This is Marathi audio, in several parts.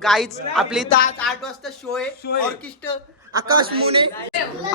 गाईच आपली इथं आज आठ वाजता शो आहे. ऑर्केस्ट्रा आकाश मुने.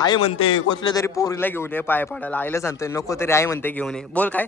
आई म्हणते कुठल्या तरी पोरीला घेऊन ये पाय पडायला. आईला सांगतोय नको तरी आई म्हणते घेऊन ये. बोल काय?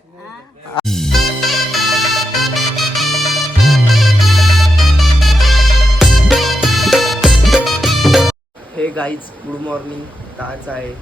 हे गाईज गुड मॉर्निंग ताज आहे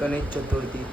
गणेश चतुर्थी.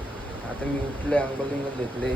आता मी उठले अंघोळ बिंगोल घेतले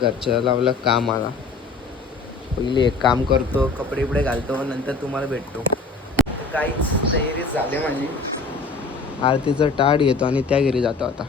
घरच्या लावलं कामाला. पहिले एक काम करतो कपडे बिपडे घालतो नंतर तुम्हाला भेटतो. काहीच तयारी झाली माझी. आरतीचं टाळ घेतो आणि त्या घरी जातो आता.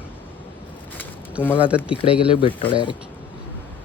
तुम्हाला आता तिकडे गेले भेटतो डायरेक्ट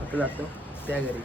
आता जातो त्या घरी.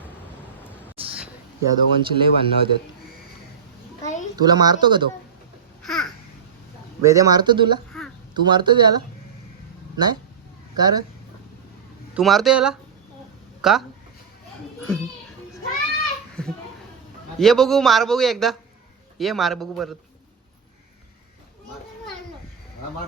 या दोघांची लय भांडणं होतात. तुला मारतो का तो? वेदे मारतो तुला? तू मारतो याला? नाही? का रे? तू मारतो याला? का? ये बघू मार बघू एकदा. ये मार बघू परत.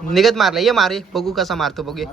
निघत मारला. ये मारे बघू कसा मारतो बघू ये.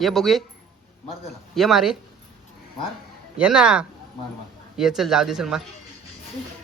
ये बघू ये. ये मारे ये. ना. ये चल जाऊ दे चल मार.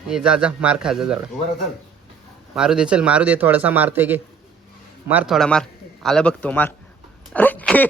ये जा जा मार खा जा जरा मारू दे चल मारू दे थोडासा मारतोय गे मार थोडा मार. आला बघतो मार. अरे.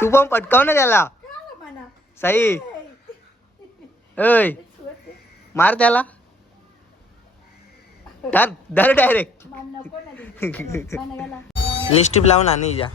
तू पण पटकाव ना त्याला. साई. ऐ. मार त्याला. धर धर डायरेक्ट लिस्टिप लावून आणि जा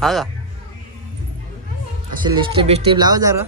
हा का? असे लिस्टिप बिस्टिप लाव जरा.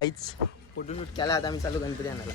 काहीच फोटोशूट केला आता आम्ही चालू गणपती आणायला.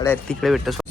आता तिकडे भेटतो.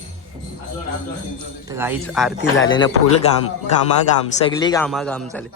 तर काहीच आरती झाली ना फुल घाम घामा घाम सगळी घामा घाम झाले.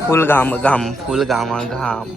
फुल घाम घाम फुल घामा घाम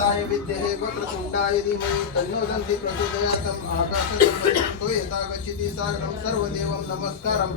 एकदन्ताय विद्महे वक्रतुण्डाय धीमहि तन्नो दन्ति प्रचोदयात् आकाशतो यथा गच्छति सागरं सर्वदेवं नमस्कारं।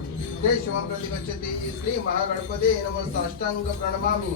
केशवं प्रति गच्छति श्री महागणपते नमः साष्टांग प्रणमामि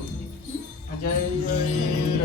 जय जय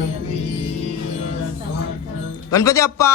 गणपती अप्पा!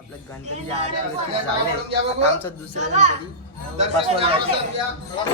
आपल्या गणपतीच्या आरती आमचा दुसरा गणपती.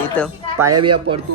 इथं पाया बिया पडतो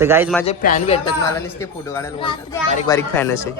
तर गाईज माझे फॅन भेटतात. मला नुसते फोटो काढायला बोलतात. बारीक बारीक फॅन असे.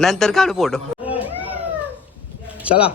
नंतर काढू फोटो. चला.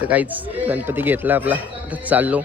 तर काहीच गणपती घेतला आपला. तर चाललो.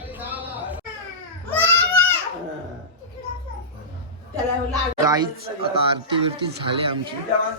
काहीच आता आरती बिरती झाली आमची. गावात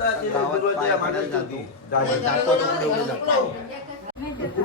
पाया जातो दाखवतो पुढे पुढे जातो.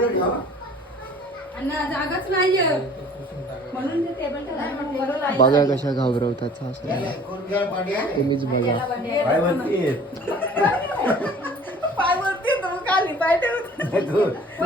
अण्णा जागाच म्हणून टेबल बघा कशा घाबरवतात सासऱ्याला तुम्हीच बघा. पाय वरती तो खाली पाय ठेवतो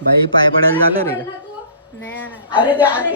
बाई पाय पडायला झालं रे.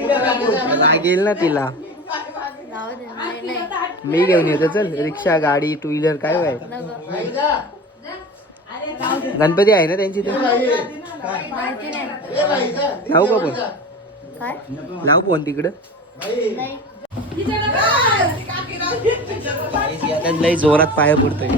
का लागेल ना तिला. मी घेऊन येतो चल. रिक्षा गाडी टू व्हीलर काय व्हाय गणपती आहे ना त्यांची ते लावू का पण लावू पण तिकडं? लय जोरात पाया पडतोय.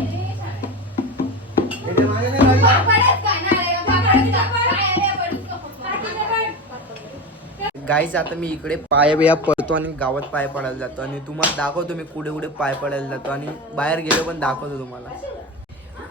गाईच आता मी इकडे पाया बिया पडतो आणि गावात पाय पडायला जातो. आणि तुम्हाला दाखवतो मी कुठे कुठे पाय पडायला जातो. आणि बाहेर गेलो पण दाखवतो तुम्हाला.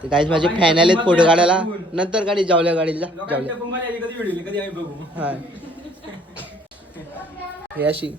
ते गाईज माझे फॅन आलेत फोटो काढायला. नंतर गाडी जावल्या गाडीला. जावल्या हा हे अशी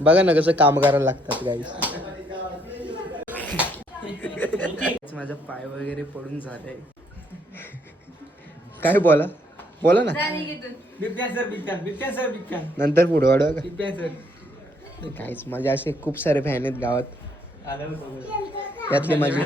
बघा ना कसं काम करायला लागतात गाईज माझा पाय वगैरे पडून झालाय. काय बोला? बोला ना. नंतर पुढे वाढवा का? काहीच. माझे असे खूप सारे फॅन आहेत गावात. त्यातले माझे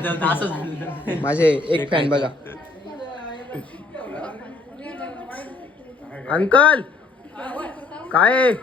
माझे एक फॅन बघा. अंकल! काय आहे?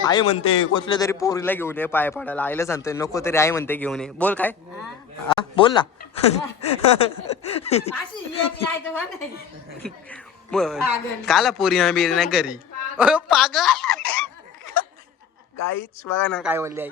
आई म्हणते कुठल्या तरी पोरीला घेऊन ये पाय पडायला. आईला सांगतोय नको तरी आई म्हणते घेऊन ये. बोल काय? बोल ना. काला पोरी ना बिरी ना घरी. पागल. काहीच बघा ना काय म्हणली आई.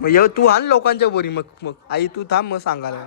मग येऊ तू आण लोकांच्या बोरी मग मग. आई तू थांब मग सांगायला.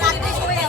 रात्री शिवाय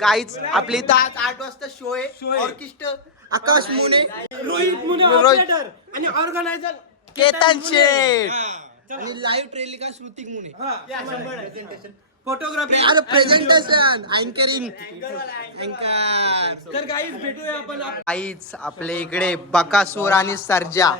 गाईच आपली इथं आज आठ वाजता शो आहे. ऑर्केस्ट्रा आकाश मुने. रोहित मुने रोहित. ऑपरेटर आणि ऑर्गनायझर केतन शेठ. आणि लाईव्ह ट्रेलिका श्रुतिक मुने. फोटोग्राफी अरे प्रेझेंटेशन अँकरिंग अँकर तर गाईज भेटूया आपण आप- आईच आपल्या इकडे बकासूर आणि सर्जा.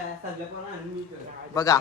बघा.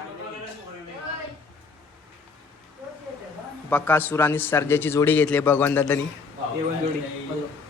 बकासूर आणि सर्जाची जोडी घेतली भगवान दादानी.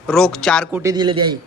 रोख चार कोटी दिले त्याही.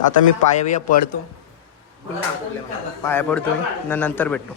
आता मी पाया बिया पडतो. पाया पडतो मी न नंतर भेटतो.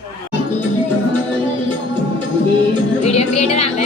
व्हिडिओ क्रिएटर आणला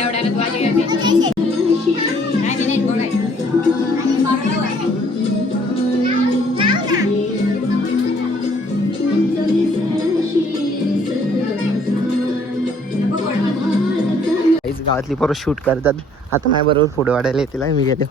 काहीच गावातली परत शूट करतात. आता माझ्या बरोबर फोटो काढायला येतील मी गेले.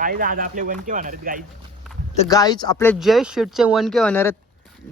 गाईज आज आपले वनके होणार आहेत गाईज तर गाईच आपले जयेश शेटचे वन के होणार आहेत.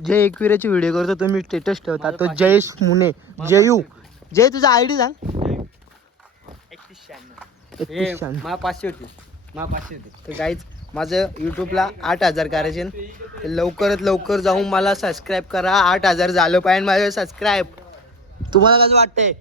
जे एकविराची व्हिडिओ करतो तुम्ही स्टेटस ठेवता. तो जयेश मुने. जयू जय तुझा आय डी सांग. एकतीस शहाण्णव. एकतीस शहाण्णव. मा पाचशे होती. मा पाचशे होती. तर गाईज माझं यूट्यूबला आठ हजार करायचे न. तर लवकरात लवकर जाऊन मला सबस्क्राईब करा. आठ हजार झालं पाहिजे माझं सबस्क्राईब तुम्हाला कसं वाटतंय?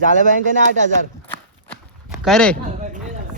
झालं पाहिजे का नाही आठ हजार? काय रे?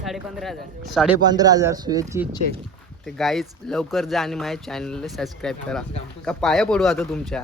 साडे पंधरा हजार. साडे पंधरा हजार सुयाची इच्छा आहे. ते गाईच लवकर जा आणि माझ्या चॅनलला सबस्क्राईब करा. का पाया पडू आता तुमच्या?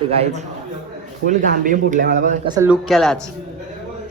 ते गाईच फुल घांबीम फुटलाय मला बघा कसा लुक केला आज.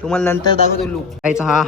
तुम्हाला नंतर दाखवतो लुक गाईचा हा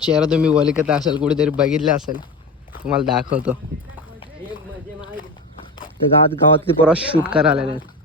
चेहरा तुम्ही वलिकत असेल कुठेतरी बघितला असेल. तुम्हाला दाखवतो. ते गावात गावातली परत शूट करायला आलेले आहेत.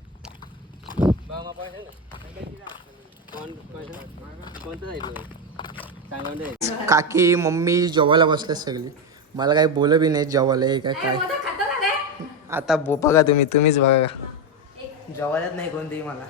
काकी मम्मी जेवायला बसल्या सगळी. मला काही बोल बी नाही जेवायला हे काय काय? आता बो बघा तुम्ही तुम्हीच बघा. का जेवायलाच नाही कोणतेही मला.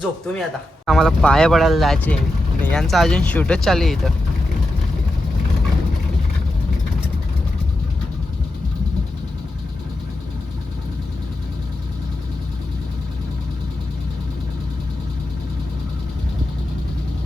झोप तुम्ही आता. आम्हाला पाया पडायला जायचे नाही यांचं अजून शूटच चालू आहे इथं.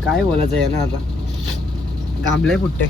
काय बोलायचं आहे ना आता घामलंय फुटते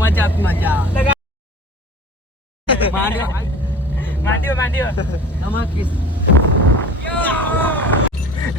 मजा मजा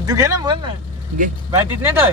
तू घे ना बोल ना. घे. बाय तिथने तो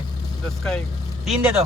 दस तीन देतो.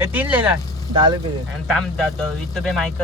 हे तीन लिहिला डाल पे आणि थांब जातो इथं बे मायक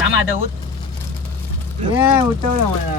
थांब आता उत उठवलं मला.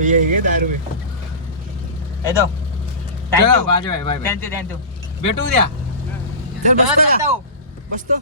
ये ये दारू येतो thank you bye bye bye thank you thank you भेटू द्या चल बसतो चलता का? हूँ बसतो.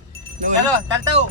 चलो चलता हूँ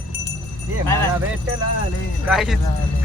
काय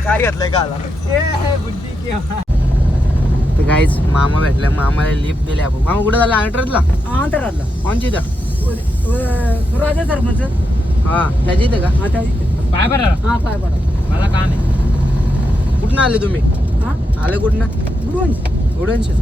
काय घेतलंय का तर काहीच मामा भेटला. मामाला लिफ्ट दिले आपण. मामा कुठे झाला अंटरला अंतरातला कोणची इथं? राजा सरपंच हा त्याची इथं का? पाय बरं. हा पाय पडा मला काम आहे. कुठनं आले तुम्ही? हा? आले कुठनं? गुरुवंश गुडनशेच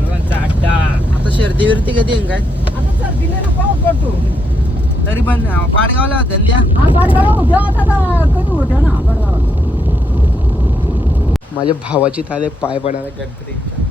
सर्वांचा अड्डा. आता शर्दी विरती कधी येईन काय? आता सर दिलेला पाऊस पडतो तरी पण पाडगावला धंद्या हा पाडगाव आता आता कधी होत्या ना पाडगाव माझ्या भावाची ताले पाय पडायला गणपतीच्या.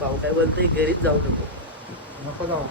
भाऊ काय बोलतोय? घरीच जाऊ नको. नको जाऊ.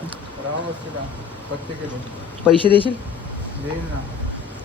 राहा वस्तीला. पैसे देशील? देईल ना.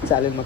चालेल मग.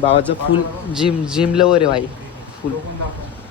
भावाचं फुल जिम जिम लवर आहे भाई. फुल.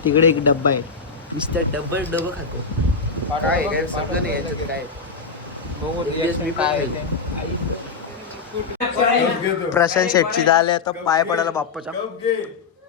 तिकडे एक डब्बा आहे. नुसतं डब्बल डबं खातो. काय काय सगळं नाही याच्यात काय. प्रशांत शेटची झाले आता पाय पडायला बाप्पाच्या.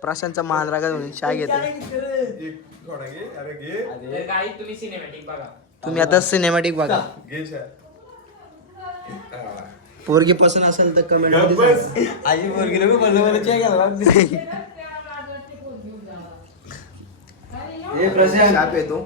प्रशांतचा मान रागा म्हणून चाय घेतो तुम्ही सिनेमॅटिक बघा. तुम्ही आता सिनेमॅटिक बघा. पोरगी पसंत असेल तर कमेंट आजी पोरगी हे प्रशांत. शाप येतो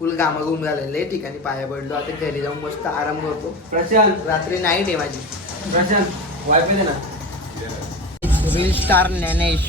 फुल घामाघूम झालेले ठिकाणी पाया पडलो. आता घरी जाऊन मस्त आराम करतो. प्रशांत. रात्री नाईट आहे माझी. प्रशांत वायफाय दे ना reel star Dnyanesh.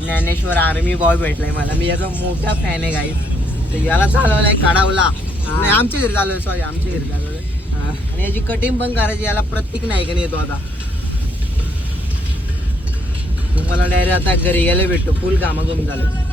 Dnyaneshwar army boy भेटलाय मला. मी याचा मोठा फॅन आहे गाईस तर याला चालवलाय काढावला. नाही आमच्या घरी चालवलं सॉरी आमच्या घरी चालवलं आणि याची कटिंग पण करायची याला प्रत्येक नायकाने येतो आता. तुम्हाला डायरेक्ट आता घरी गेले भेटतो. फुल कामागम झालं.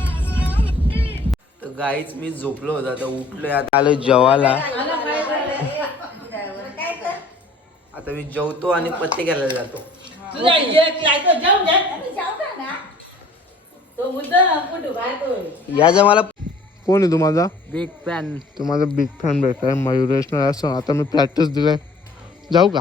गाईच मी झोपलो होतो. आता उठलोय. आता आलो जेवायला. आता मी जेवतो आणि पत्ते घ्यायला जातो. तो तो या जा मला. कोण आहे तुम्हाला बिग फॅन तुम्हाला बिग फॅन भेटलाय मयुरेश असं. आता मी प्रॅक्टिस दिलाय. जाऊ का?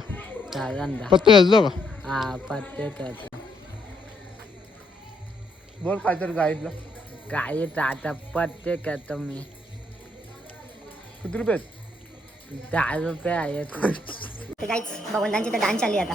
पत्ते घ्यायला जाऊ का? हा पत्ते त्याचा बोल काय तर गाईडला काय आता पत्ते करतो मी किती रुपये दहा रुपये आहेत. तर काहीच भगवंतांची तर डान्स चालली आता.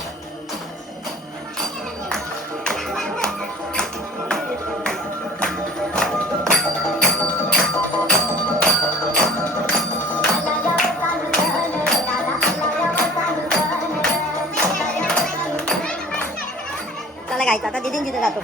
चला गायचं आता दिदीन तिथे जातो.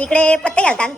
इकडे पत्ते घालतात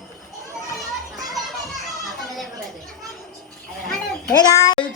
हे काय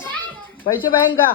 पैसे बँक का?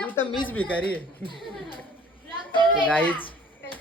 मी तर मीच भिकारी आहे. गाईच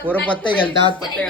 पोरं पत्ते घालतात. पत्ते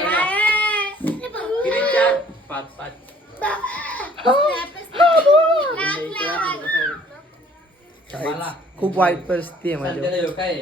खूप वाईट परिस्थिती आहे माझी काय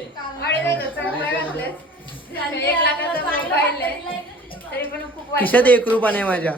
खिशात एक रुपया नाही माझ्या.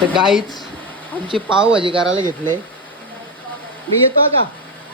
तर गाईच आमची पावभाजी करायला घेतले. मी येतो का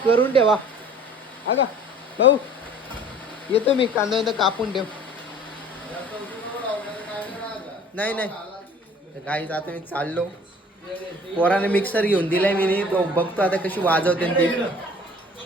करून ठेवा. का भाऊ. येतो मी. कांदा बिंदा कापून ठेव. नाही नाही. तर गाईच आता मी चाललो. पोराने मिक्सर घेऊन दिलाय मी तो बघतो आता कशी वाजवते ते.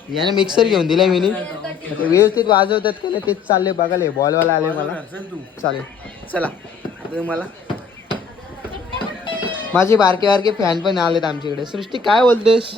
याने मिक्सर घेऊन दिलाय मी ते व्यवस्थित वाजवतात का नाही तेच चालले बघायला बॉलवाला आले मला. चालेल चला. तुम्हाला माझे बारके बारके फॅन पण आलेत आमच्याकडे. सृष्टी काय बोलतेस?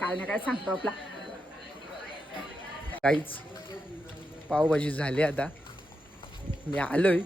काय ना काय सांगतो आपला. काहीच. पावभाजी झाली आता. मी आलोय.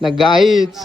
ना गाईच.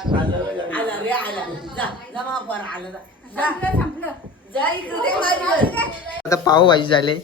आता पावभाजी झाले.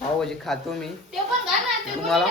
पावभाजी खातो मी. तुम्हाला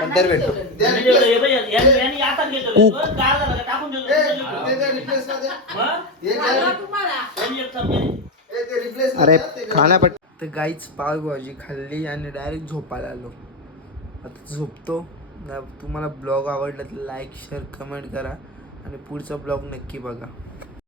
नंतर भेटतो. अरे खाना पट तर गाईच पावभाजी खाल्ली आणि डायरेक्ट झोपायला आलो. आता झोपतो. तुम्हाला ब्लॉग आवडला तर लाईक शेअर कमेंट करा आणि पुढचा ब्लॉग नक्की बघा.